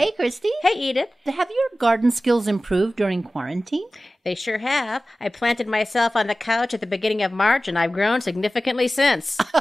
Hey, Christy. Hey, Edith. Have your garden skills improved during quarantine? They sure have. I planted myself on the couch at the beginning of March and I've grown significantly since.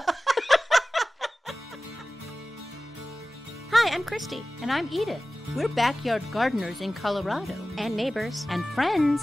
Hi, I'm Christy. And I'm Edith. We're backyard gardeners in Colorado. And neighbors. And friends.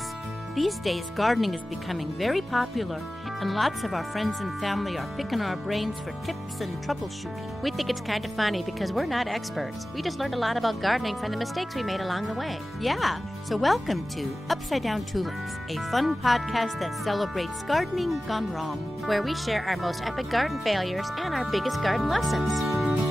These days, gardening is becoming very popular, and lots of our friends and family are picking our brains for tips and troubleshooting. We think it's kind of funny because we're not experts. We just learned a lot about gardening from the mistakes we made along the way. Yeah, so welcome to Upside Down Tulips, a fun podcast that celebrates gardening gone wrong, where we share our most epic garden failures and our biggest garden lessons.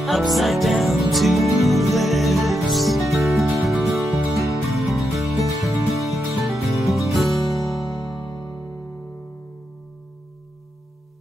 Upside Down Tulips.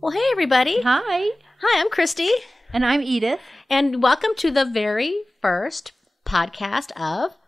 Well, hey, everybody. Hi. Hi, I'm Christy. And I'm Edith. And welcome to the very first podcast of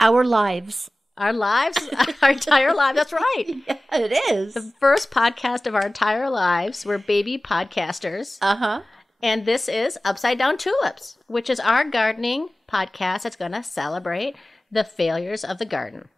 Our Lives. Our lives, our entire lives. That's right. Yeah, it is. The first podcast of our entire lives. We're baby podcasters. Uh huh. And this is Upside Down Tulips, which is our gardening podcast that's going to celebrate the failures of the garden.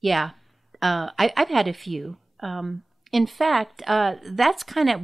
Yeah. Uh, I, I've had a few. Um, in fact, uh, that's kind of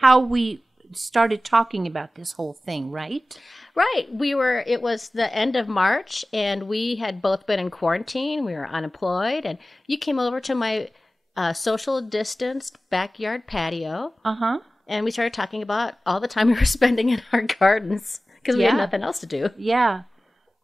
how we started talking about this whole thing, right? Right. We were, it was the end of March and we had both been in quarantine. We were unemployed. And you came over to my uh, social distanced backyard patio. Uh huh. And we started talking about all the time we were spending in our gardens because we Yeah. had nothing else to do. Yeah.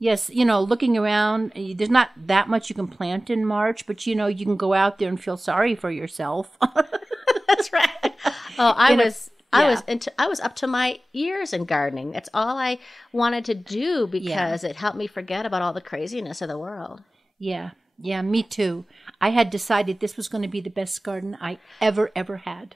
Yes, you know, looking around, eh, there's not that much you can plant in March, but you know, you can go out there and feel sorry for yourself. That's right. Oh, I In a- was. I yeah. was into, I was up to my ears in gardening. That's all I wanted to do because it helped me forget about all the craziness of the world. yeah. Yeah, me too. I had decided this was going to be the best garden I ever, ever had.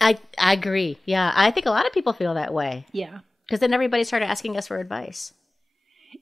I I agree. Yeah, I think a lot of people feel that way Yeah. because then everybody started asking us for advice.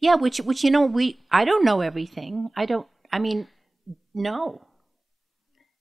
Yeah, which, which, you know, we, I don't know everything. I don't, I mean, no.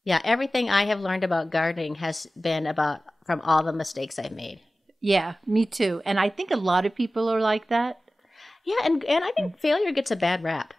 Yeah, everything I have learned about gardening has been about from all the mistakes I've made. Yeah, me too. And I think a lot of people are like that. Yeah, and and I think failure gets a bad rap.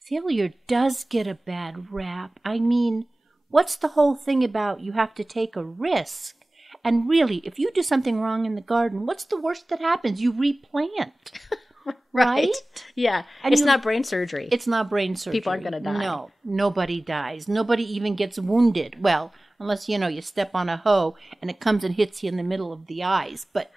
Failure does get a bad rap. I mean, what's the whole thing about you have to take a risk? And really, if you do something wrong in the garden, what's the worst that happens? You replant. Right? Yeah, And it's you- not brain surgery. It's not brain surgery. People aren't gonna die. No, nobody dies. Nobody even gets wounded. Well, unless you know you step on a hoe and it comes and hits you in the middle of the eyes. But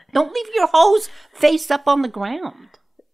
don't leave your hose face up on the ground.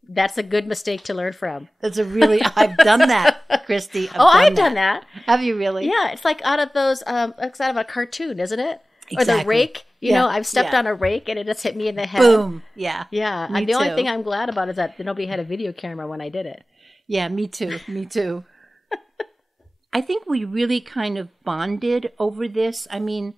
That's a good mistake to learn from. That's a really I've done that, Christy. oh, I've done that. Have you really? Yeah, it's like out of those. Um, it's out of a cartoon, isn't it? Or the rake. You Yeah, know, I've stepped yeah. on a rake and it just hit me in the head. Boom. Yeah. Yeah, Me and the only thing I'm glad about is that nobody had a video camera when I did it. Yeah, me too. Me too. I think we really kind of bonded over this. I mean,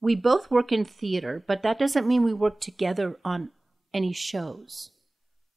we both work in theater, but that doesn't mean we work together on any shows,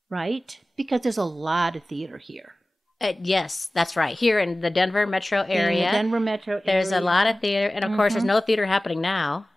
right? Because there's a lot of theater here. Uh, yes, that's right. Here in the Denver metro area, In the Denver metro there's a lot of theater, and of course, there's no theater happening now.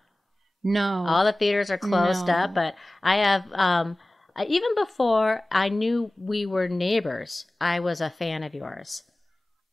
No. All the theaters are closed No. up, but I have. Um, even before I knew we were neighbors, I was a fan of yours.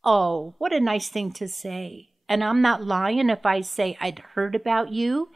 Oh, what a nice thing to say. And I'm not lying if I say I'd heard about you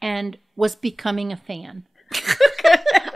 and was becoming a fan.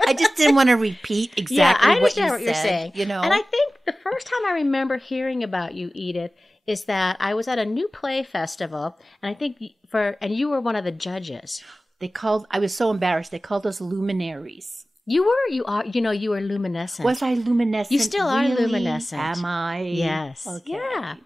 I just didn't want to repeat exactly yeah, I what, you what, you're said, saying. You know, and I think the first time I remember hearing about you, Edith, is that I was at a new play festival, and I think for and you were one of the judges. they called. I was so embarrassed. They called us luminaries. You were, you are, you know, you were luminescent. Was I luminescent? You still are Really? luminescent. Am I? Yes. Okay. Yeah.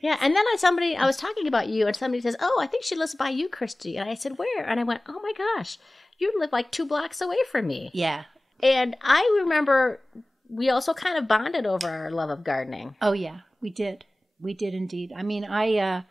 Yeah, and then I somebody I was talking about you, and somebody says, "Oh, I think she lives by you, Christy." And I said, "Where?" And I went, "Oh my gosh, you live like two blocks away from me." Yeah. And I remember we also kind of bonded over our love of gardening. Oh yeah, we did. We did indeed. I mean, I uh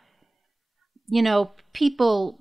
you know, people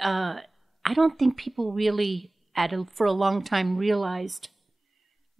uh I don't think people really at a, for a long time realized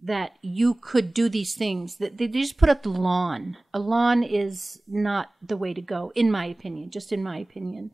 that you could do these things that they just put up the lawn. A lawn is not the way to go in my opinion, just in my opinion.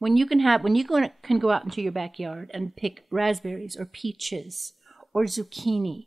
When you can have when you can go out into your backyard and pick raspberries or peaches or zucchini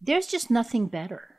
there's just nothing better.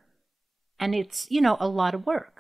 And it's, you know, a lot of work,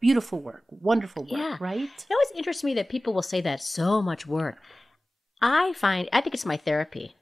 beautiful work, wonderful work, Yeah. right? It always interests me that people will say that so much work. I find I think it's my therapy.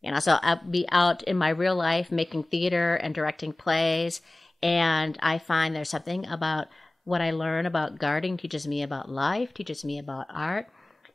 You know, so I'll be out in my real life making theater and directing plays, and I find there's something about what I learn about gardening teaches me about life, teaches me about art,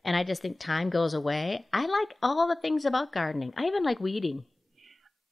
and I just think time goes away. I like all the things about gardening. I even like weeding.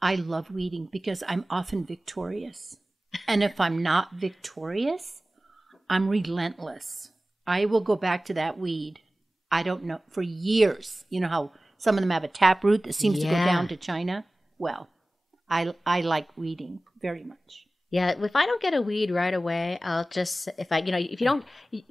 I love weeding because I'm often victorious. And if I'm not victorious, I'm relentless. I will go back to that weed. I don't know, for years. You know how some of them have a taproot that seems to go down to China? Well, I, I like weeding very much. Yeah, if I don't get a weed right away, I'll just if I you know if you don't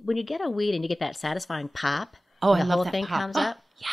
when you get a weed and you get that satisfying pop, Oh, and I the love whole that thing pop. comes Oh, up. Yeah.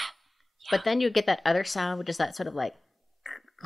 But then you get that other sound, which is that sort of like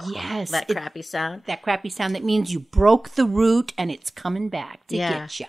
Yes. that it- crappy sound. that crappy sound that means you broke the root and it's coming back to Yeah. get you.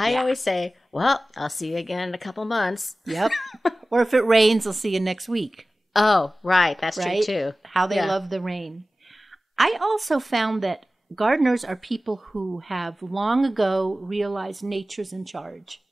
I Yeah. always say, "Well, I'll see you again in a couple months." Yep. or if it rains, I'll see you next week. Oh, right, that's right? true too. How they Yeah. love the rain. I also found that gardeners are people who have long ago realized nature's in charge.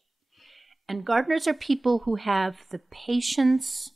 And gardeners are people who have the patience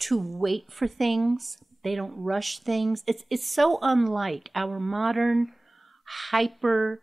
to wait for things. They don't rush things. It's it's so unlike our modern hyper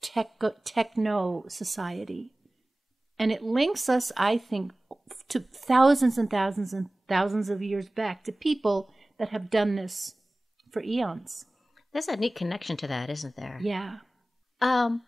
tech, techno society. And it links us, I think, to thousands and thousands and thousands of years back to people that have done this for eons. There's a neat connection to that, isn't there? Yeah. Um,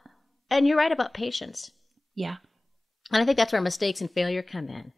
and you're right about patience. Yeah. And I think that's where mistakes and failure come in,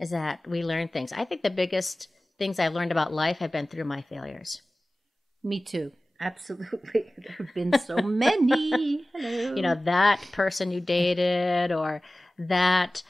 is that we learn things. I think the biggest things I've learned about life have been through my failures. Me too. Absolutely. There have been so many. Hello. You know, that person you dated or that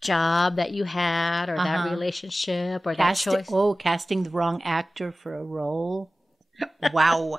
job that you had or that Uh-huh. relationship or Cast- that choice. oh, casting the wrong actor for a role. Wow.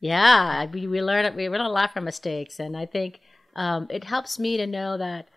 Yeah, we, we learn we learn a lot from mistakes, and I think um, it helps me to know that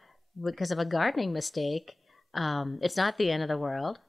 because of a gardening mistake, um, it's not the end of the world.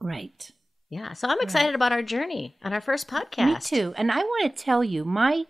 right. Yeah, so I'm excited about our journey on our first podcast. Me too. And I want to tell you, my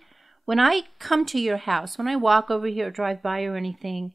when I come to your house, when I walk over here or drive by or anything,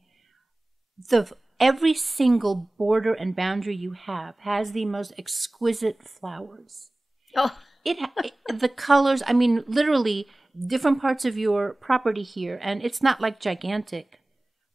the every single border and boundary you have has the most exquisite flowers. Oh, It, it the colors, I mean literally different parts of your property here and it's not like gigantic,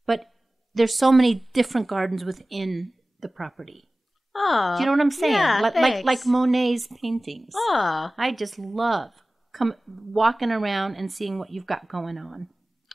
but there's so many different gardens within the property. Oh, Do you know what I'm saying? Yeah, like, like like Monet's paintings. Oh, I just love come walking around and seeing what you've got going on.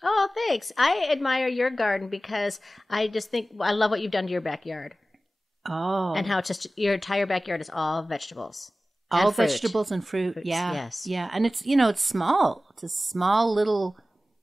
oh, thanks. I admire your garden because I just think I love what you've done to your backyard Oh, and how it's just your entire backyard is all vegetables, all and fruit. vegetables and fruit. Fruits, yeah, yes. yeah, and it's you know it's small. It's a small little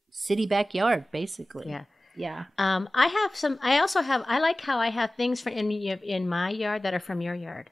city backyard, basically. Yeah. Yeah. Um, I have some. I also have. I like how I have things from in in my yard that are from your yard.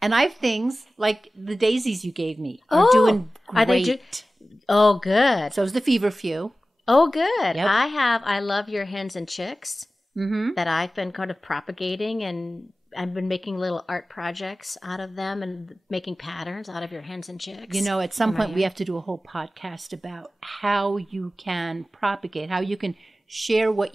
And I have things like the daisies you gave me are Oh, doing are they great. Oh, good. so is the feverfew. Oh, good. Yep. I have. I love your hens and chicks Mm-hmm. that I've been kind of propagating, and I've been making little art projects out of them and making patterns out of your hens and chicks. You know, at some point we have to do a whole podcast about how you can propagate, how you can share what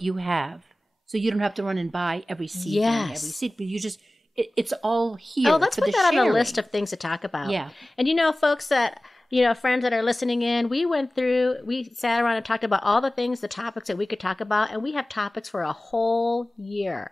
you have, so you don't have to run and buy every seed, Yes. every seed, but you just it, it's all here. Oh, let's put that on the sharing. list of things to talk about. Yeah. And you know, folks that you know, friends that are listening in, we went through, we sat around and talked about all the things, the topics that we could talk about, and we have topics for a whole year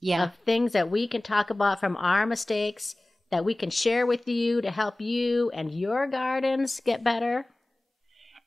Yeah, of things that we can talk about from our mistakes that we can share with you to help you and your gardens get better.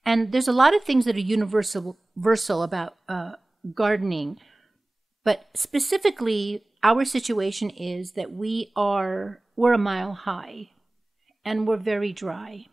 and there's a lot of things that are universal, universal about uh, gardening, but specifically, our situation is that we are we're a mile high, and we're very dry.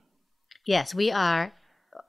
Yes, we are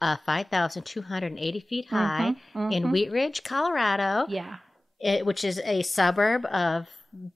uh, 5,280 feet high in Wheat Ridge, Colorado. Yeah, it, which is a suburb of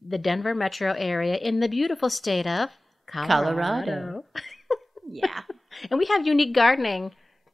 the Denver metro area in the beautiful state of Colorado. Colorado. yeah. and we have unique gardening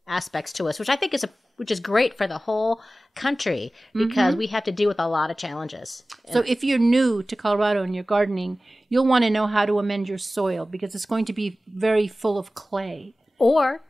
aspects to us, which I think is a which is great for the whole country because mm-hmm. we have to deal with a lot of challenges. So if you're new to Colorado and you're gardening, you'll want to know how to amend your soil because it's going to be very full of clay. or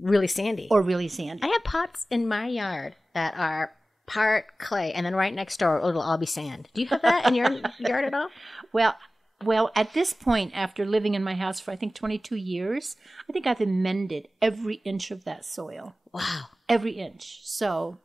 really sandy. or really sandy. I have pots in my yard that are part clay, and then right next door it'll all be sand. Do you have that in your yard at all? Well, well, at this point, after living in my house for I think 22 years, I think I've amended every inch of that soil, Wow. every inch. So,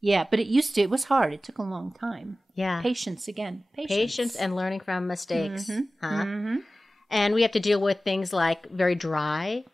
yeah, but it used to. It was hard. It took a long time. Yeah. Patience again. Patience. Patience and learning from mistakes. Mm-hmm. Huh? And we have to deal with things like very dry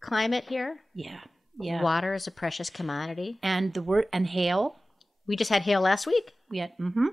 climate here. yeah, yeah. Water is a precious commodity. And the word and hail. We just had hail last week. We had mm-hmm.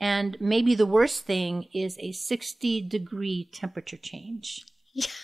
And maybe the worst thing is a 60 degree temperature change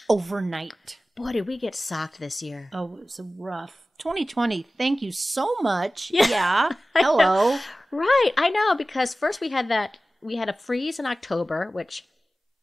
overnight. Boy, did we get socked this year. Oh, it was rough. 2020. Thank you so much. Yeah. Hello. Right, I know because first we had that we had a freeze in October, which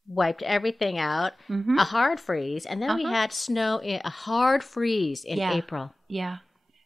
wiped everything out, Mm-hmm. a hard freeze, and then we had snow, in, a hard freeze in Uh-huh. Yeah. April. Yeah,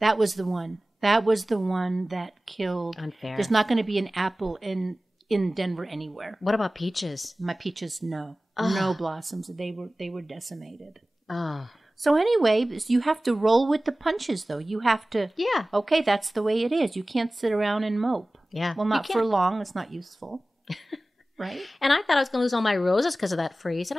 that was the one. That was the one that killed. Unfair. There's not going to be an apple in in Denver anywhere. What about peaches? My peaches, no, no blossoms. They were they were decimated. Ah. So anyway, you have to roll with the punches, though. You have to. yeah, Okay, that's the way it is. You can't sit around and mope. yeah. Well, not for long. It's not useful. right? And I thought I was going to lose all my roses because of that freeze, and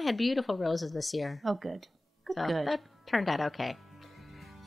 I had beautiful roses this year. Oh, good. Good. So good. that turned out okay.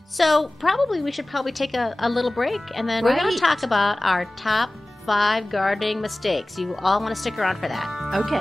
So probably we should probably take a, a little break, and then we're going to talk about our top five gardening mistakes. You all want to stick around for that. Okay.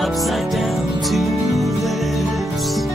Upside down tulips.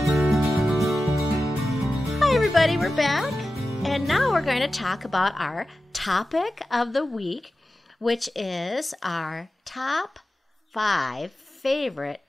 Hi, everybody, we're back. And now we're going to talk about our topic of the week, which is our top five favorite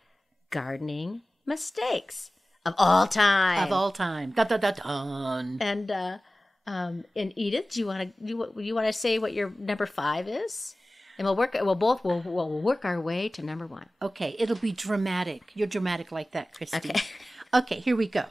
gardening mistakes of all time. Of all time. Da da da dun. and uh, um, and Edith, do you want to you, you want to say what your number five is? And we'll work. We'll both we'll, we'll work our way to number one. Okay, it'll be dramatic. You're dramatic like that, Christy. Okay. Okay, here we go.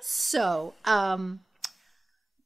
so, um,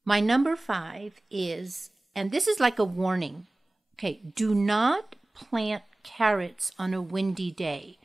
my number five is, and this is like a warning. Okay, do not plant carrots on a windy day.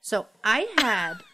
So I had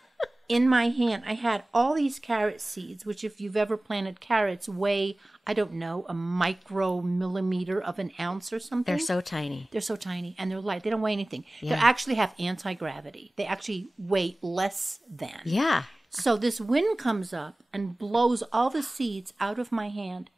in my hand, I had all these carrot seeds, which, if you've ever planted carrots, weigh I don't know a micro millimeter of an ounce or something. They're so tiny. They're so tiny and they're light. They don't weigh anything. They actually have anti gravity. They actually weigh less than. Yeah. So this wind comes up and blows all the seeds out of my hand.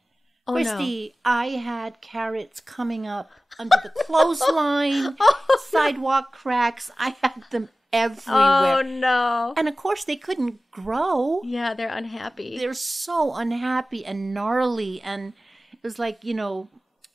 Oh, no. I had carrots coming up under the clothesline, oh. sidewalk cracks. I had them everywhere. Oh no. And of course, they couldn't grow. Yeah, they're unhappy. They're so unhappy and gnarly. And it was like, you know,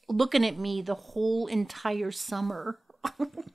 looking at me the whole entire summer.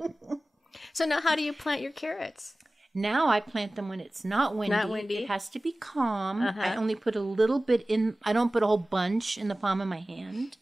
so now, how do you plant your carrots? Now I plant them when it's not windy. Not windy. It has to be calm. Uh-huh. I only put a little bit in. I don't put a whole bunch in the palm of my hand.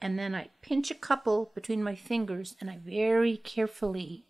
And then I pinch a couple between my fingers and I very carefully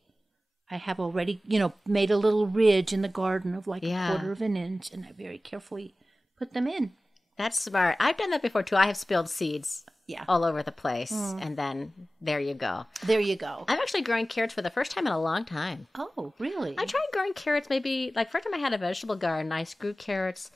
I have already, you know, made a little ridge in the garden of like Yeah. a quarter of an inch and I very carefully put them in. That's smart. I've done that before too. I have spilled seeds Yeah. all over the place, mm. and then there you go. There you go. I'm actually growing carrots for the first time in a long time. Oh, really? I tried growing carrots maybe like first time I had a vegetable garden, I grew carrots.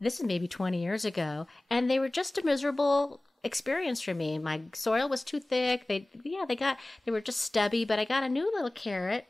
This is maybe 20 years ago, and they were just a miserable experience for me. My soil was too thick. They yeah, they got they were just stubby, but I got a new little carrot.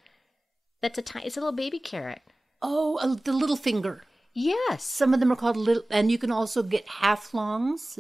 That's a tiny it's a little baby carrot. Oh, uh, the little finger. Yes. Some of them are called little, and you can also get half longs,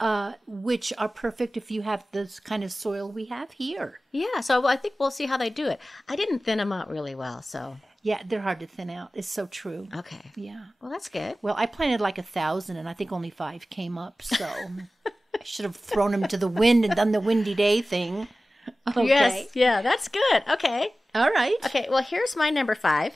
uh, which are perfect if you have this kind of soil we have here. Yeah, so I think we'll see how they do it. I didn't thin them out really well, so Yeah, they're hard to thin out. It's so true. okay. Yeah. Well, that's good. Well, I planted like a thousand, and I think only five came up. So I should have thrown them to the wind and done the windy day thing. Okay. Yes. Yeah, that's good. Okay. All right. Okay, well, here's my number five,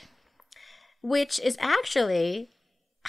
which is actually,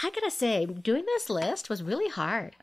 I gotta say, doing this list was really hard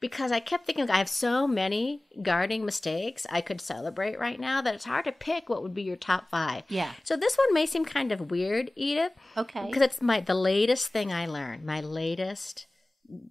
because I kept thinking I have so many gardening mistakes I could celebrate right now that it's hard to pick what would be your top five. Yeah. So this one may seem kind of weird, Edith. Okay. Because it's my the latest thing I learned, my latest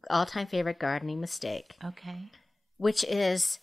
all-time favorite gardening mistake, Okay. which is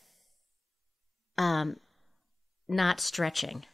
um not stretching.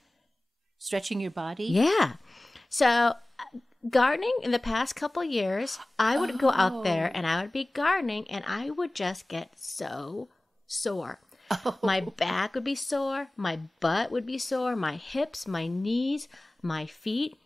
Stretching your body. Yeah. So uh, gardening in the past couple years, I would go out there oh. and I would be gardening and I would just get so sore. Oh. My back would be sore, my butt would be sore, my hips, my knees, my feet.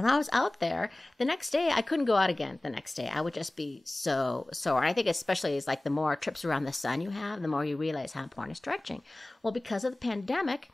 And I was out there the next day. I couldn't go out again the next day. I would just be so sore. I think especially is like the more trips around the sun you have, the more you realize how important is stretching. Well, because of the pandemic,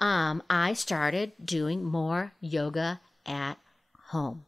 um, I started doing more yoga at home.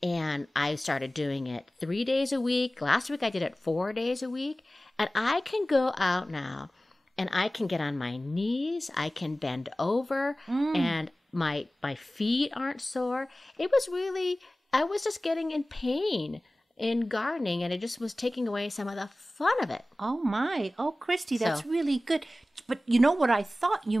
And I started doing it three days a week. Last week I did it four days a week. And I can go out now and I can get on my knees, I can bend over, and my my feet aren't sore. It was really I was just getting in pain in gardening and it just was taking away some of the fun of it. Oh my. Oh, Christy, that's So- really good. But you know what I thought you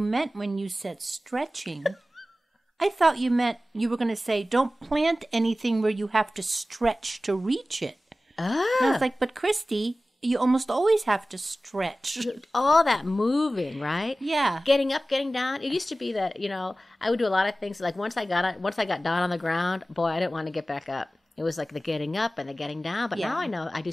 meant when you said stretching? I thought you meant you were going to say don't plant anything where you have to stretch to reach it. And I Ah, was like, but Christy, you almost always have to stretch. all that moving, right? Yeah. getting up, getting down. It used to be that you know I would do a lot of things. Like once I got on, once I got down on the ground, boy, I didn't want to get back up. It was like the getting up and the getting down. But now I know I do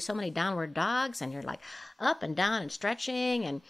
so many downward dogs, and you're like up and down and stretching and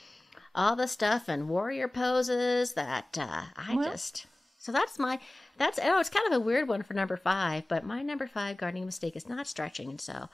all the stuff and warrior poses that uh, I Well- just. So that's my that's oh it's kind of a weird one for number five, but my number five gardening mistake is not stretching, and so.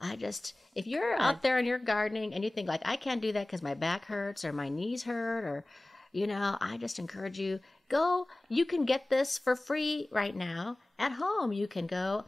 I just, if you're out there and you're gardening and you think like I can't do that because my back hurts or my knees hurt or, you know, I just encourage you go. You can get this for free right now at home. You can go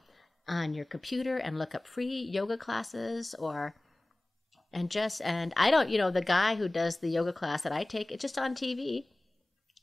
on your computer and look up free yoga classes or, and just and I don't, you know, the guy who does the yoga class that I take, it's just on TV,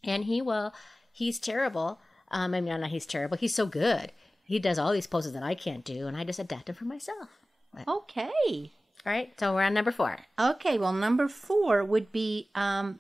and he will, he's terrible. Um, I mean, not he's terrible. He's so good. He does all these poses that I can't do, and I just adapt them for myself. Okay. All right, so we're on number four. Okay, well, number four would be um,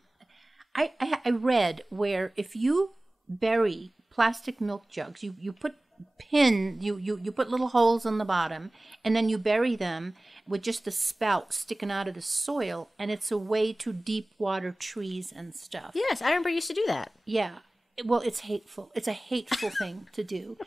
I, I I read where if you bury plastic milk jugs, you you put pin you you you put little holes on the bottom, and then you bury them with just the spout sticking out of the soil, and it's a way to deep water trees and stuff. Yes, I remember you used to do that. Yeah. Well, it's hateful. It's a hateful thing to do.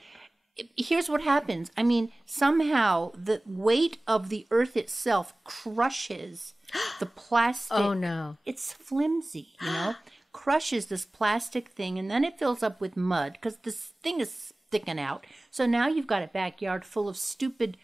Here's what happens. I mean, somehow the weight of the earth itself crushes the plastic. Oh, no. It's flimsy, you know? crushes this plastic thing and then it fills up with mud because this thing is sticking out. So now you've got a backyard full of stupid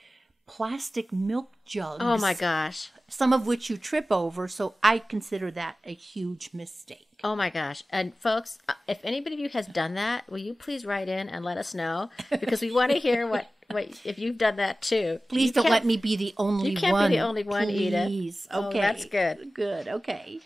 plastic milk jugs. Oh my gosh. Some of which you trip over. So I consider that a huge mistake. Oh my gosh. And folks, uh, if anybody of you has done that, will you please write in and let us know because we want to hear what what if you've done that too. Please You don't let me be the only one. you can't one. be the only one, Edith. Please. Oh, Okay. that's good. Good. Okay.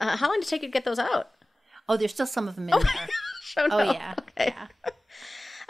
Uh, how long did it take you to get those out? Oh, there's still some of them in there. Oh, Oh, no. yeah. Okay. Yeah.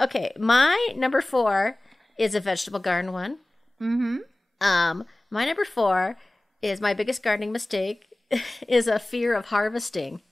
Okay, my number four is a vegetable garden one. Mm-hmm. Um, my number four is my biggest gardening mistake is a fear of harvesting.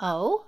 Oh.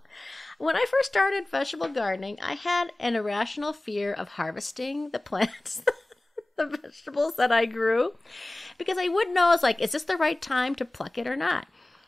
When I first started vegetable gardening, I had an irrational fear of harvesting the plants, the vegetables that I grew, because I wouldn't know. I was like, is this the right time to pluck it or not?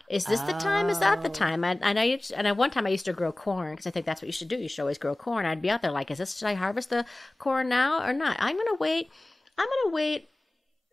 Is this the time? Is that the time? And, and I used- and at one time I used to grow corn because I think that's what you should do. You should always grow corn. I'd be out there like, is this should I harvest the corn now or not? I'm gonna wait. I'm gonna wait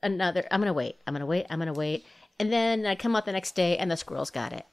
another. I'm gonna wait. I'm gonna wait. I'm gonna wait. And then I come out the next day and the squirrels got it.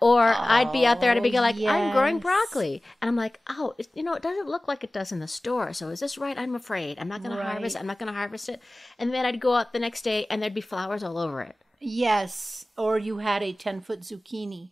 Or I'd be out there and I'd be oh, like, I'm growing broccoli. And I'm like, oh, it, you know, it doesn't look like it does in the store. So is this right? I'm afraid. I'm not going to harvest. I'm not going to harvest it. And then I'd go out the next day and there'd be flowers all over it. Yes. Or you had a 10 foot zucchini.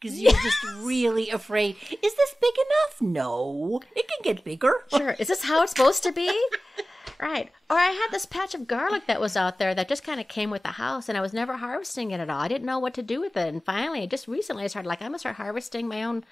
Because you're just really afraid. Is this big enough? No. It can get bigger. Sure. Is this how it's supposed to be? right. Or I had this patch of garlic that was out there that just kind of came with the house and I was never harvesting it at all. I didn't know what to do with it. And finally, just recently, I started like, I'm going to start harvesting my own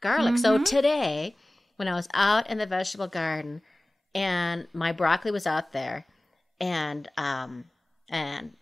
garlic. So today, when I was out in the vegetable garden and my broccoli was out there and, um, and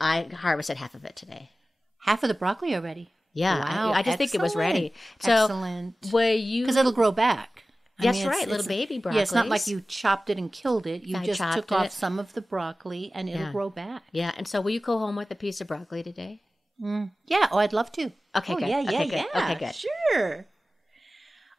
I harvested half of it today. Half of the broccoli already. Yeah. Wow, I, I just think it was ready. So, Excellent. where you, Because it'll grow back. I That's it's- right, little it's- baby broccoli. Yeah, it's not like you chopped it and killed it. You I just took off it. some of the broccoli and it'll Yeah. grow back. yeah. And so will you go home with a piece of broccoli today? Yeah, oh, I'd love to. Okay, oh, good. Yeah, yeah, Okay, good. yeah. Okay, good. Sure.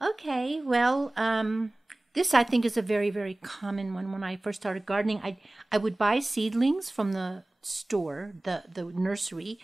Okay, well, um, This I think is a very very common one. When I first started gardening, I I would buy seedlings from the store, the the nursery,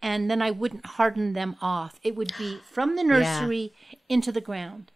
and then I wouldn't harden them off. It would be from the nursery into the ground,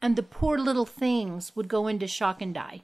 and the poor little things would go into shock and die.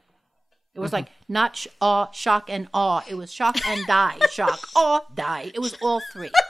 It was mm-hmm. like not sh- awe, shock and awe. It was shock and die, shock, awe, die. It was all three.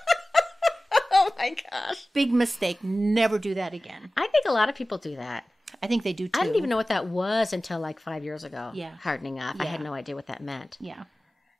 Oh my gosh. Big mistake. Never do that again. I think a lot of people do that. I think they do too. I didn't even know what that was until like five years ago. Yeah. Hardening off. I had no idea what that meant. Yeah.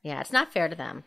Yeah, it's not fair to them.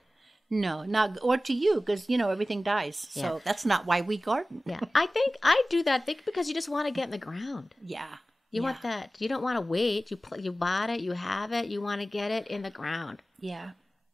No, not or to you because you know everything dies. So Yeah. that's not why we garden. Yeah. I think I do that think because you just want to get in the ground. Yeah. You yeah. want that. You don't want to wait. You pl- you bought it, you have it, you want to get it in the ground. Yeah.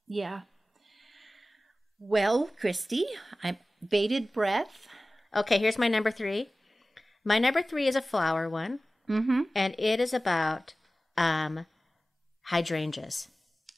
Yeah. Well, Christy, I bated breath. Okay, here's my number 3. My number 3 is a flower one, Mm-hmm. and it is about um hydrangeas.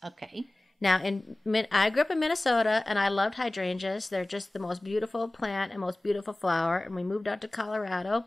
Okay. Now, in I grew up in Minnesota, and I loved hydrangeas. They're just the most beautiful plant and most beautiful flower. And we moved out to Colorado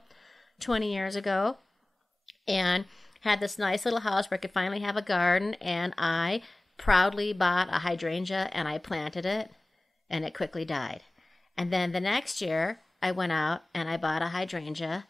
20 years ago, and had this nice little house where I could finally have a garden. And I proudly bought a hydrangea, and I planted it, and it quickly died. And then the next year, I went out and I bought a hydrangea,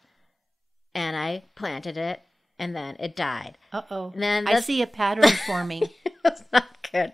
and I planted it, and then it died. Uh oh. And then I see a pattern forming. It's not good.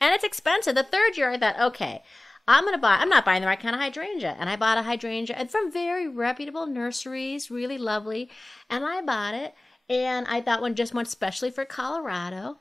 And it's expensive. The third year I thought, okay, I'm gonna buy I'm not buying the right kind of hydrangea. And I bought a hydrangea and from very reputable nurseries, really lovely. And I bought it and I thought one just went specially for Colorado.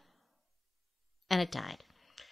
And it died.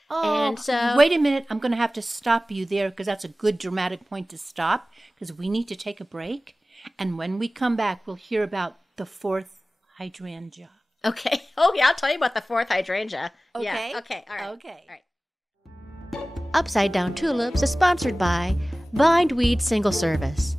Oh, And so- wait a minute. I'm going to have to stop you there because that's a good dramatic point to stop because we need to take a break. And when we come back, we'll hear about the fourth hydrangea. Okay. Oh yeah, I'll tell you about the fourth hydrangea. Yeah. Okay. Okay. All right. Okay. All right. Upside Down Tulips is sponsored by Bindweed Single Service.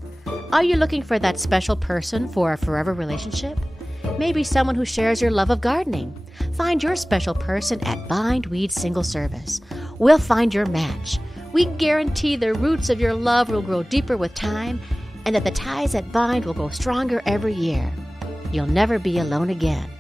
Are you looking for that special person for a forever relationship? Maybe someone who shares your love of gardening. Find your special person at Bindweed Single Service. We'll find your match. We guarantee the roots of your love will grow deeper with time and that the ties that bind will grow stronger every year. You'll never be alone again at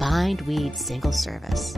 Bindweed Single Service.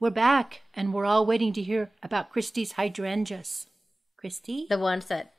We're back and we're all waiting to hear about Christy's hydrangeas. Christy? The ones that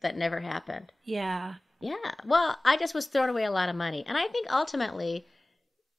that never happened. Yeah. Yeah. Well, I just was throwing away a lot of money. And I think ultimately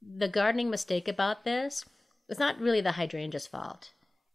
the gardening mistake about this is not really the hydrangea's fault.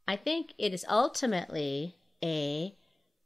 I think it is ultimately a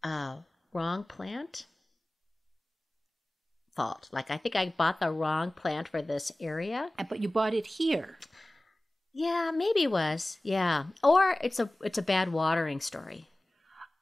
uh, wrong plant fault. Like I think I bought the wrong plant for this area. Uh, But you bought it here. Yeah, maybe it was. Yeah. Or it's a it's a bad watering story.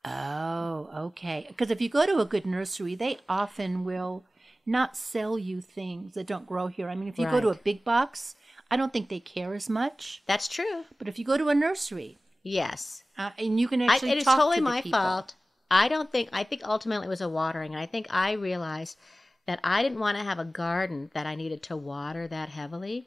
Oh, okay. Because if you go to a good nursery, they often will not sell you things that don't grow here. I mean, if you go to a big box, I don't think they care as much. That's true. But if you go to a nursery, Yes. uh, and you can I, actually it is totally to my people. fault. I don't think. I think ultimately it was a watering, and I think I realized that I didn't want to have a garden that I needed to water that heavily.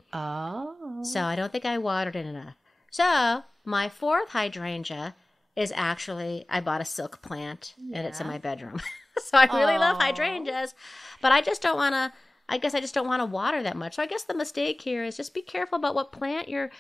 Oh, So I don't think I watered it enough. So my fourth hydrangea is actually I bought a silk plant and it's in my bedroom. so I really love hydrangeas, but I just don't want to. I guess I just don't want to water that much. So I guess the mistake here is just be careful about what plant you're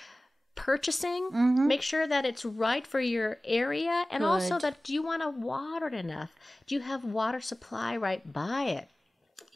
purchasing. Mhm. Make sure that it's right for your area, and also that do you want to water it enough? Do you have water supply right by it?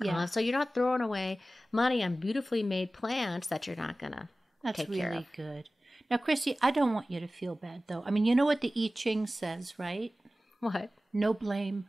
Yeah, Uh, so you're not throwing away money on beautifully made plants that you're not gonna that's take care really of. good. Now, Christy, I don't want you to feel bad, though. I mean, you know what the I Ching says, right? What? No blame.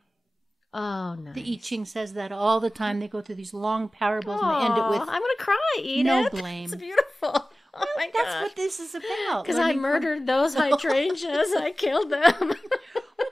Oh no. The I Ching says that all the time. They go through these long parables and they end it with, I'm gonna cry, Edith. No blame. It's beautiful. Oh my That's god. what this is about. Because I murdered those hydrangeas. I killed them.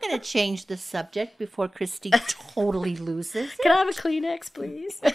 Going to change the subject before Christy totally loses. it. Can I have a Kleenex, please?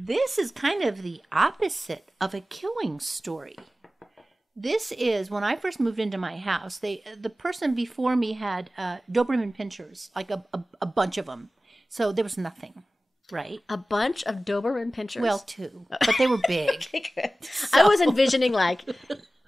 This is kind of the opposite of a killing story. This is when I first moved into my house. They the person before me had uh, Doberman pinchers, like a, a a bunch of them. So there was nothing, right? a bunch of Doberman pinchers. Well, two, but they were big. I was envisioning like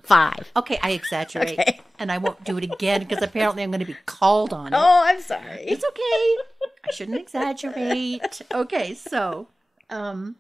five. Okay, I exaggerate, Okay. and I won't do it again because apparently I'm going to be called on it. Oh, I'm sorry. It's okay. I shouldn't exaggerate. Okay, so um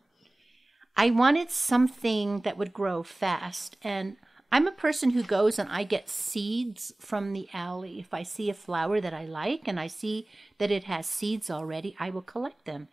I wanted something that would grow fast. And I'm a person who goes and I get seeds from the alley. If I see a flower that I like and I see that it has seeds already, I will collect them.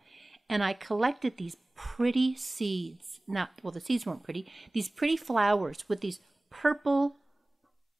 And I collected these pretty seeds. Not, well, the seeds weren't pretty. These pretty flowers with these purple,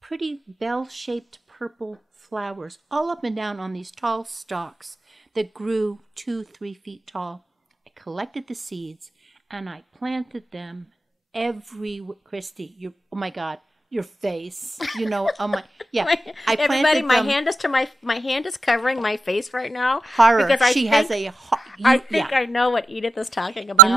pretty bell shaped purple flowers all up and down on these tall stalks that grew two, three feet tall. I collected the seeds and I planted them every Christy. You, oh my God, your face. You know, oh my, yeah. I Everybody, my them- hand is to my my hand is covering my face right now. horror. Because I she think, has a. ho- I think yeah. I know what Edith is talking about. in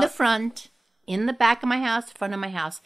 the front, in the back of my house, front of my house.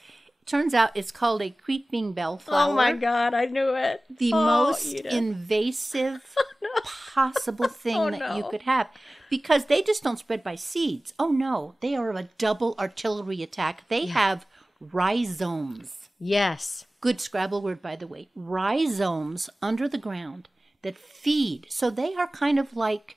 Turns out it's called a creeping bellflower. oh my god, I knew it. the Oh, most Edith. invasive oh, possible oh, thing Oh, that you could have because they just don't spread by seeds. Oh no, they are a double artillery attack. They have rhizomes. Yes. Good Scrabble word, by the way. Rhizomes under the ground that feed. So they are kind of like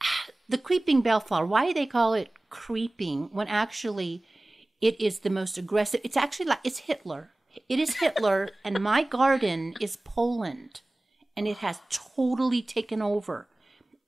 the creeping bellflower. Why do they call it creeping when actually it is the most aggressive? It's actually like it's Hitler. It is Hitler, and my garden is Poland, and it has totally taken over.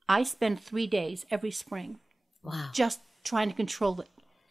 I spend three days every spring Wow. just trying to control it.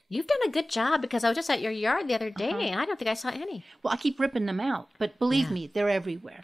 You've done a good job because I was just at your yard the other day Uh-huh. and I don't think I saw any. Well, I keep ripping them out, but believe Yeah. me, they're everywhere.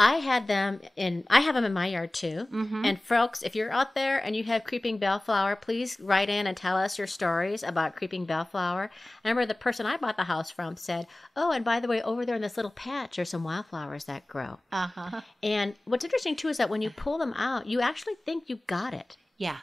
I had them in. I have them in my yard too. Mm-hmm. And folks, if you're out there and you have creeping bellflower, please write in and tell us your stories about creeping bellflower. I remember the person I bought the house from said, "Oh, and by the way, over there in this little patch are some wildflowers that grow." Uh huh. And what's interesting too is that when you pull them out, you actually think you got it. Yeah.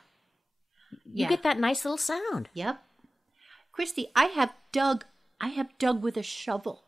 You Yeah. get that nice little sound. Yep. Christy, I have dug I have dug with a shovel.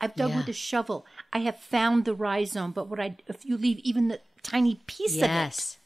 I've dug Yeah. with a shovel. I have found the rhizome, but what I if you leave even the tiny piece yes. of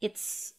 it, it's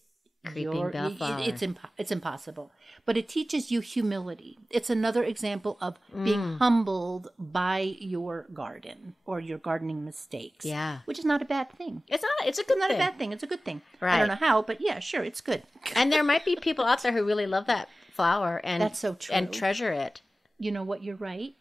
Creeping your- bellflower. it- it's impo- it's impossible. But it teaches you humility. It's another example of Mm. being humbled by your garden or your gardening mistakes. Yeah. Which is not a bad thing. It's not. It's a good Not thing. a bad thing. It's a good thing. I don't know how, but yeah, sure, it's good. And there might be people out there who really love that flower and That's so true. and treasure it, You know what? You're right.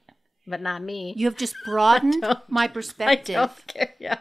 But not me. You have just broadened my I perspective. don't care. Yeah.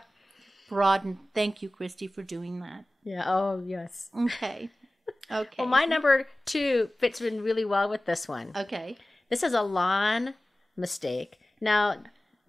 Broadened. Thank you, Christy, for doing that. Yeah. Oh, yes. Okay. Okay. Well, my number two fits in really well with this one. Okay. This is a lawn mistake. Now,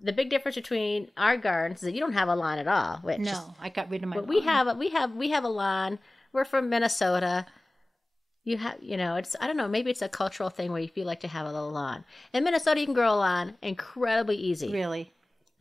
the big difference between our gardens is that you don't have a lawn at all. Which is- No, I got rid of my. but we have a, we have we have a lawn. We're from Minnesota. You have you know it's I don't know maybe it's a cultural thing where you feel like to have a little lawn. In Minnesota, you can grow a lawn incredibly easy. really.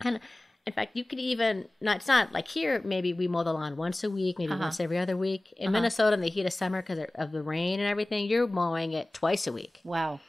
And in fact, you could even not. It's not like here. Maybe we mow the lawn once a week, maybe Uh-huh. once every other week. In Minnesota, in the heat of summer, because of the rain and everything, you're mowing it twice a week. Wow.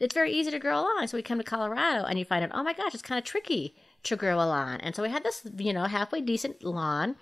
It's very easy to grow a lawn. So we come to Colorado, and you find out, oh my gosh, it's kind of tricky to grow a lawn. And so we had this, you know, halfway decent lawn,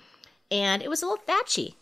and it was a little thatchy.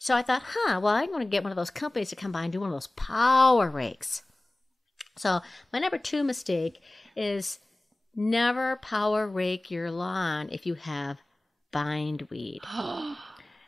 So I thought, huh, well, I'm going to get one of those companies to come by and do one of those power rakes. So my number two mistake is never power rake your lawn if you have bindweed.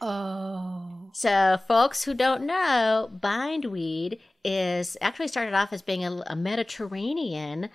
Oh. So, folks who don't know, bindweed is actually started off as being a, a Mediterranean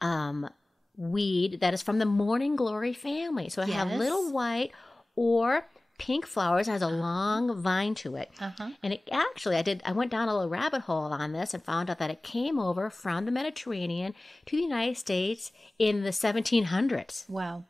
um, weed that is from the morning glory family. So it have little white or pink flowers. Has a long vine to it. Uh-huh. And it actually, I did. I went down a little rabbit hole on this and found out that it came over from the Mediterranean to the United States in the 1700s. Wow.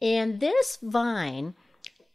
And this vine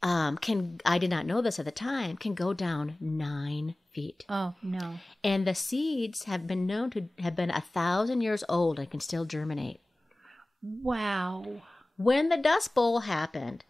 um, can, I did not know this at the time, can go down nine feet. Oh no. And the seeds have been known to have been a thousand years old and can still germinate. Wow. When the Dust Bowl happened,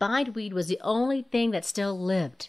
bindweed was the only thing that still lived.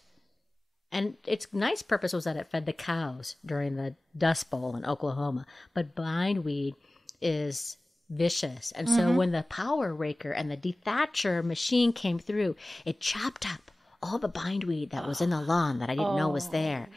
And its nice purpose was that it fed the cows during the Dust Bowl in Oklahoma. But bindweed is vicious. And so when the power raker and the dethatcher machine came through, it chopped up all the bindweed that was in the lawn that I didn't know was there.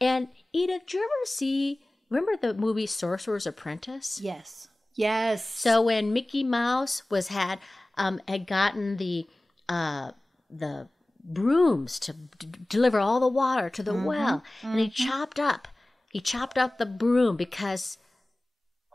And Edith, did you ever see, remember the movie Sorcerer's Apprentice? Yes. Yes. So when Mickey Mouse was had um had gotten the uh the brooms to d- deliver all the water to the well, and he chopped up he chopped up the broom because.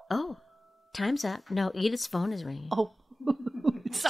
Oh, time's up. No, Edith's phone is ringing. Oh, Do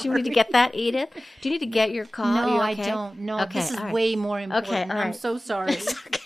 you need to get that, Edith? Do you need to get your call? No, you I don't. No, Okay, this is right. way more important. all I'm so sorry.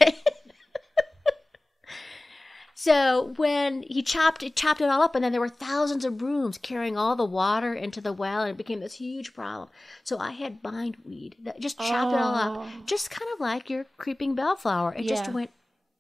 So when he chopped it, chopped it all up, and then there were thousands of brooms carrying all the water into the well, and it became this huge problem. So I had bindweed that just chopped it all up, Oh. just kind of like your creeping bellflower. It just went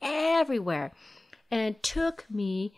everywhere, and it took me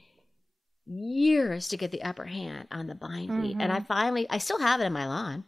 years to get the upper hand on the bindweed. And I Mm-hmm. finally, I still have it in my lawn.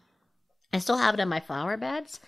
I still have it in my flower beds.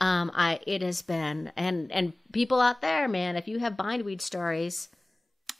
Um, I it has been and and people out there, man, if you have bindweed stories,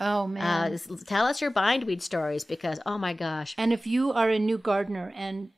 oh uh, man. s- tell us your bindweed stories because oh my gosh, and if you are a new gardener and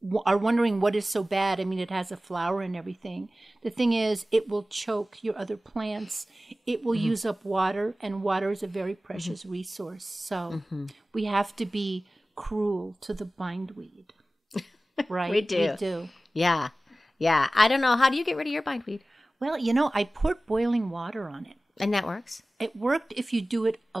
w- are wondering what is so bad, I mean, it has a flower and everything. The thing is, it will choke your other plants. It will mm-hmm. use up water, and water is a very mm-hmm. precious resource. So mm-hmm. we have to be cruel to the bindweed. Right? We do. We do. yeah, yeah. I don't know how do you get rid of your bindweed, Well, you know, I poured boiling water on it. And that works. It worked if you do it a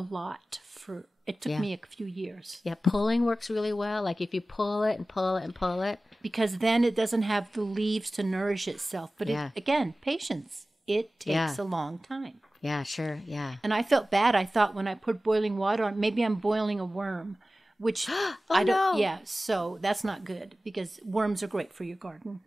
lot. For it took Yeah. me a few years Yeah, pulling works really well. Like if you pull it and pull it and pull it. because then it doesn't have the leaves to nourish itself. But Yeah. it, again, patience. It takes Yeah. a long time. Yeah, sure. Yeah. And I felt bad. I thought when I put boiling water on, maybe I'm boiling a worm, which oh, I don't. Oh, no. Yeah, so that's not good because worms are great for your garden.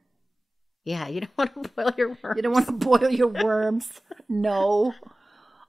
Yeah, you don't want to boil your worm. You don't want to boil your worms. No.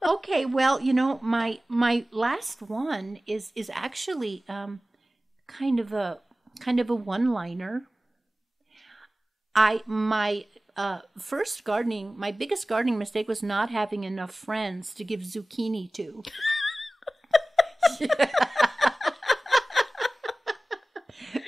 Okay, well, you know, my my last one is is actually um kind of a kind of a one-liner. I my uh first gardening, my biggest gardening mistake was not having enough friends to give zucchini to.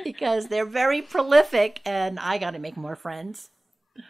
because they're very prolific and I got to make more friends.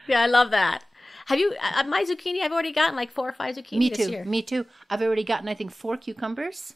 Yeah, I love that. Have you uh, my zucchini? I've already gotten like four or five zucchini Me this too. year. Me too. I've already gotten, I think, four cucumbers.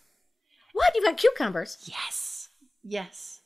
What? You've got cucumbers? Yes. Yes.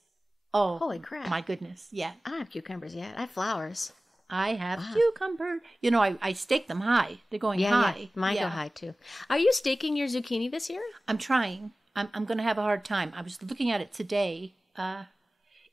Oh, Holy crap! my goodness. Yeah. I don't have cucumbers yet. I have flowers. I have cucumber. You know, I, I stake them high. They're going Yeah, high. yeah. Mine Yeah. go high too. Are you staking your zucchini this year? I'm trying. I'm, I'm going to have a hard time. I was looking at it today. Uh,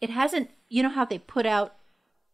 it hasn't, you know how they put out,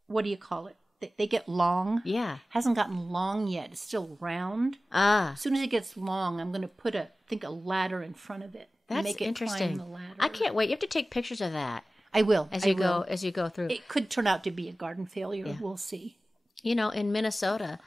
what do you call it? They, they get long. Yeah. Hasn't gotten long yet. It's still round. Ah, As soon as it gets long, I'm going to put a, think a ladder in front of it. that's make it interesting. Climb the ladder. I can't wait. You have to take pictures of that I will. as I you go will. as you go through. It could turn out to be a garden failure. We'll see. you know, in Minnesota,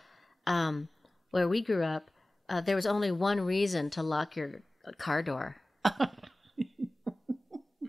um, where we grew up, uh, there was only one reason to lock your car door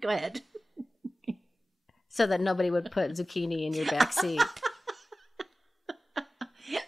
Go ahead. so that nobody would put zucchini in your back seat.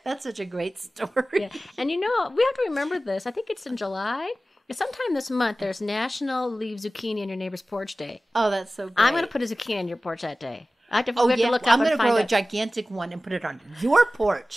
That's such a great story. Yeah. And you know, we have to remember this. I think it's in July. Sometime this month, there's National Leave Zucchini on Your Neighbor's Porch Day. Oh, that's so great. I'm going to put a zucchini on your porch that day. I have to, Oh yeah, to look I'm going to find grow a gigantic one and put it on your porch.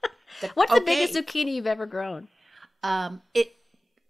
What's the biggest zucchini you've ever grown? um, it,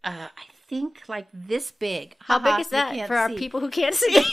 uh, I think like this big. How Haha, big is that for our see. people who can't see?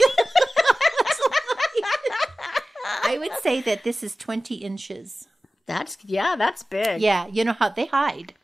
I would say that this is 20 inches. That's yeah, that's big. Yeah, you know how they hide.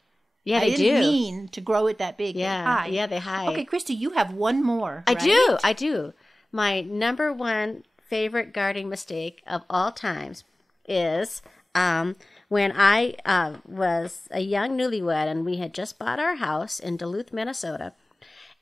yeah, I they didn't do. mean to grow it that big. They yeah, hide. yeah, they hide. Okay, Christy, you have one more. I right? do. I do. My number one favorite gardening mistake of all times is um, when I uh, was a young newlywed and we had just bought our house in Duluth, Minnesota.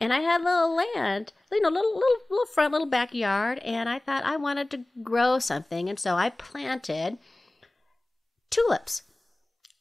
And I had a little land, you know, little little little front, little backyard, and I thought I wanted to grow something, and so I planted tulips.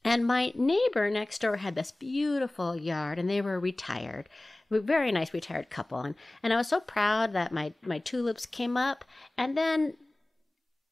And my neighbor next door had this beautiful yard, and they were retired, a very nice retired couple. And, and I was so proud that my, my tulips came up, and then,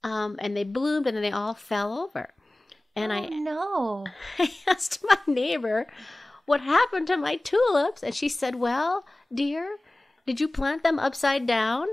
um, and they bloomed, and then they all fell over. And I, Oh, no. I asked my neighbor what happened to my tulips, and she said, "Well, dear, did you plant them upside down?"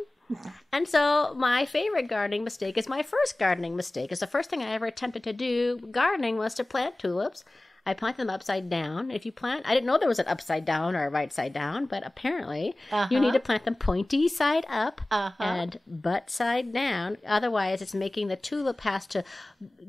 And so my favorite gardening mistake is my first gardening mistake. Is the first thing I ever attempted to do gardening was to plant tulips. I planted them upside down. If you plant, I didn't know there was an upside down or a right side down, but apparently you need to plant them pointy side up Uh-huh. and butt side down. Otherwise, it's making the tulip has to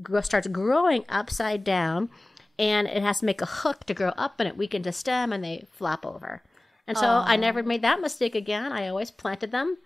grow, starts growing upside down, and it has to make a hook to grow up and it weakens the stem and they flop over. And so I never made that mistake again. I always planted them.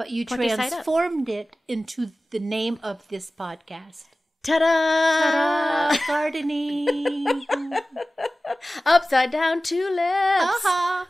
But you transformed it into the name of this podcast. Ta-da! Ta-da! Gardening. Upside down tulips. uh-huh.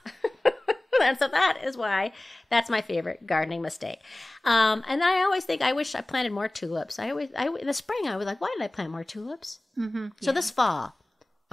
and so that is why that's my favorite gardening mistake. Um, and I always think I wish I planted more tulips. I always, I in the spring, I was like, why did I plant more tulips? Mm-hmm. So this fall,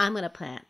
I'm going to plant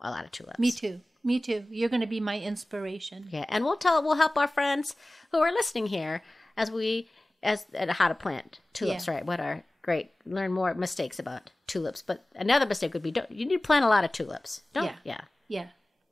a lot of tulips. Me too. Me too. You're going to be my inspiration. Yeah, and we'll tell, we'll help our friends who are listening here as we as at how to plant tulips. Yeah. Right? What are great? Learn more mistakes about tulips. But another mistake would be don't you need to plant a lot of tulips? Don't Yeah. yeah. Yeah.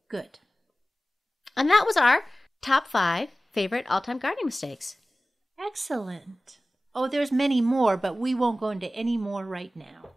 Good. And that was our top five favorite all-time gardening mistakes. Excellent. Oh, there's many more, but we won't go into any more right now.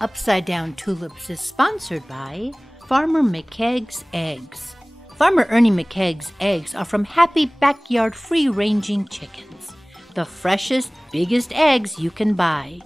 Upside Down Tulips is sponsored by Farmer McKegg's Eggs. Farmer Ernie McKegg's eggs are from happy backyard free ranging chickens. The freshest, biggest eggs you can buy.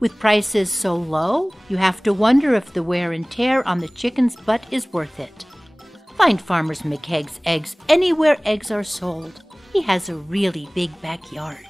With prices so low, you have to wonder if the wear and tear on the chicken's butt is worth it. Find Farmer McKegg's eggs anywhere eggs are sold. He has a really big backyard.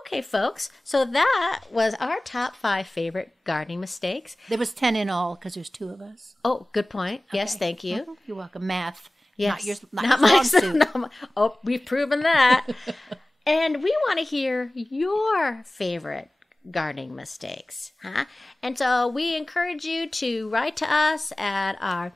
Okay, folks. So that was our top five favorite gardening mistakes. There was 10 in all because there's two of us. Oh, good point. Yes, thank you. Mhm. You're welcome. Math. Yes. Not your, not Not my, suit. not my- oh, we've proven that. and we want to hear your favorite gardening mistakes, huh? And so we encourage you to write to us at our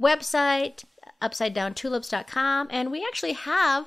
website, upsidedowntulips.com, and we actually have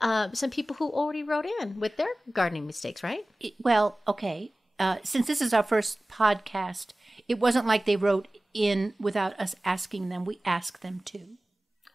uh, some people who already wrote in with their gardening mistakes, right? It- well, okay. Uh, since this is our first podcast, it wasn't like they wrote in without us asking them. We asked them to,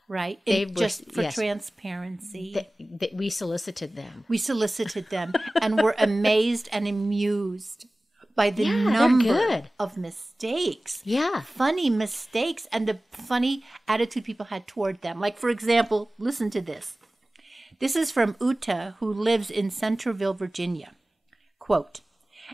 right? They were- just for yes. transparency. That, that we solicited them. we solicited them and were amazed and amused by the Yeah, number good. of mistakes. Yeah. Funny mistakes and the funny attitude people had toward them. Like, for example, listen to this. This is from Uta, who lives in Centerville, Virginia. Quote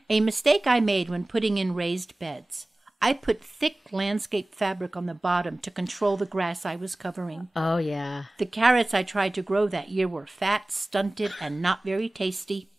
A mistake I made when putting in raised beds. I put thick landscape fabric on the bottom to control the grass I was covering. Oh, yeah. The carrots I tried to grow that year were fat, stunted, and not very tasty.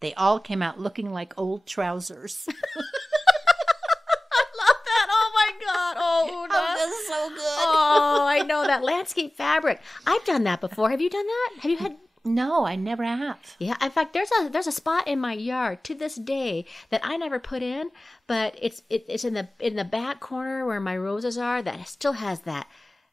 They all came out looking like old trousers. that. Oh god. Oh, that's so good. oh, I know that landscape fabric. I've done that before. Have you done that? Have you had? No, I never have. Yeah. In fact, there's a there's a spot in my yard to this day that I never put in, but it's it, it's in the in the back corner where my roses are. That still has that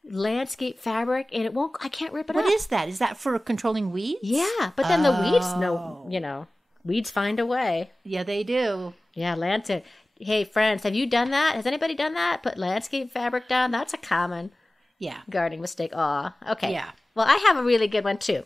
landscape fabric, and it won't. I can't rip it What up. is that? Is that for controlling weeds? Yeah, but then the weeds, no, Oh. you know, weeds find a way. Yeah, they do. Yeah, landscape. Hey, friends, have you done that? Has anybody done that? Put landscape fabric down? That's a common Yeah. gardening mistake. Aw, okay. Yeah. Well, I have a really good one too.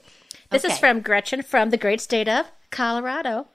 This is from Gretchen from the great state of Colorado.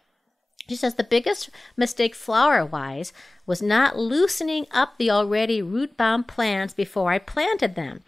She says the biggest mistake flower wise was not loosening up the already root bound plants before I planted them.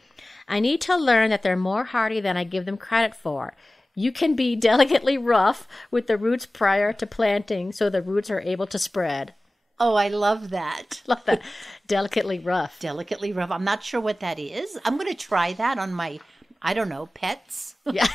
I need to learn that they're more hardy than I give them credit for. You can be delicately rough with the roots prior to planting so the roots are able to spread. Oh, I love that. Love that. delicately rough. Delicately rough. I'm not sure what that is. I'm going to try that on my, I don't know, pets. Yeah.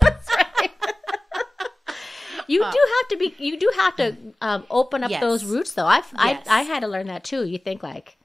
That's right. you do have to be you do have to um, open up Yes. those roots though. I've Yes. I I had to learn that too. You think like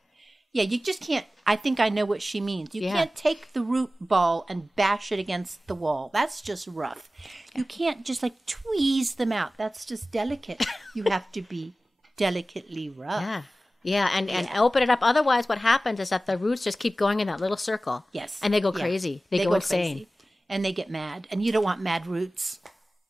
Yeah, you just can't. I think I know what she means. You Yeah. can't take the root ball and bash it against the wall. That's just rough. You can't just like tweeze them out. That's just delicate. you have to be delicately rough. yeah. Yeah, and, and open it up. Otherwise, what happens is that the roots just keep going in that little circle. Yes. and they go Yeah. crazy. They, go, insane. crazy. And they get mad. And you don't want mad roots.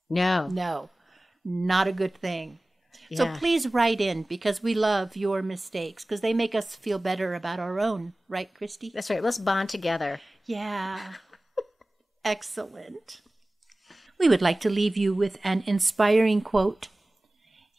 No, No, not a good thing. So please write in because we love your mistakes because they make us feel better about our own. Right, Christy? that's right. Let's bond together. Yeah. Excellent. We would like to leave you with an inspiring quote.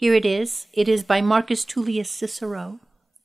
Here it is. It is by Marcus Tullius Cicero.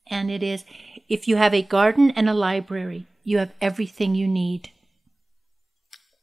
And it is If you have a garden and a library, you have everything you need.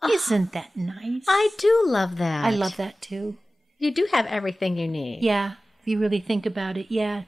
Ah, Isn't that nice? I do love that. I love that too. You do have everything you need. Yeah, if you really think about it, yeah.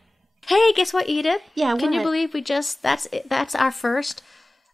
Hey, guess what, Edith? Yeah, Can you believe we just that's it- that's our first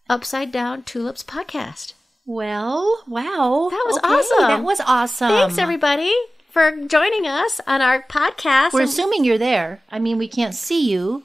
Upside Down Tulips podcast. Well, wow. That was Okay, awesome. That was awesome. Thanks everybody for joining us on our podcast. We're And- assuming you're there. I mean, we can't see you.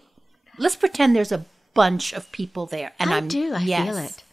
Let's pretend there's a bunch of people there. And I am do. I yes. feel it.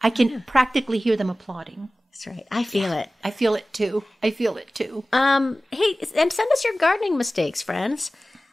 I can practically hear them applauding. That's right. I feel it. I feel it too. I feel it too. Um, hey, and send us your gardening mistakes, friends.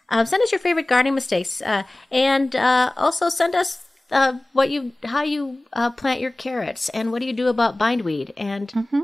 Um, send us your favorite gardening mistakes, uh, and uh, also send us uh, what you how you uh, plant your carrots, and what do you do about bindweed and Mm-hmm.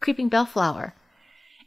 creeping bellflower.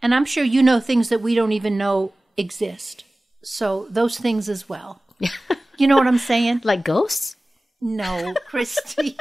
And I'm sure you know things that we don't even know exist. So those things as well. You know what I'm saying? Like ghosts? No, Christy.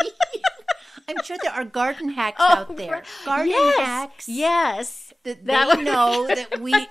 I'm sure there are garden hacks out there. Garden Oh, yes, hacks yes. that that would- know that we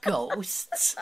ghosts.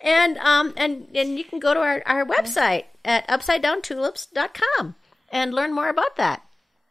And um and and you can go to our, our website at upside upsidedowntulips.com and learn more about that.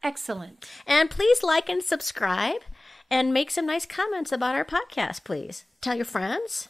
Excellent. And please like and subscribe and make some nice comments about our podcast, please. Tell your friends.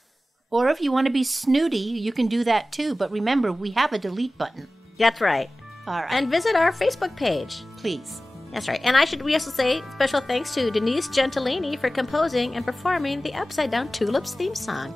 Or if you want to be snooty, you can do that too. But remember, we have a delete button. That's right. All right. And visit our Facebook page. please. That's right. And I should we also say special thanks to Denise Gentilini for composing and performing the Upside Down Tulips theme song.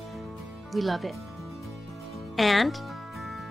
We love it. And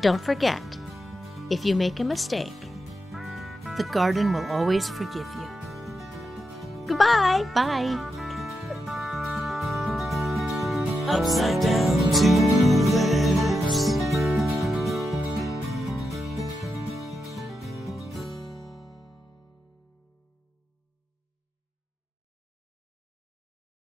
don't forget, if you make a mistake, The garden will always forgive you. Goodbye. Bye. Upside down.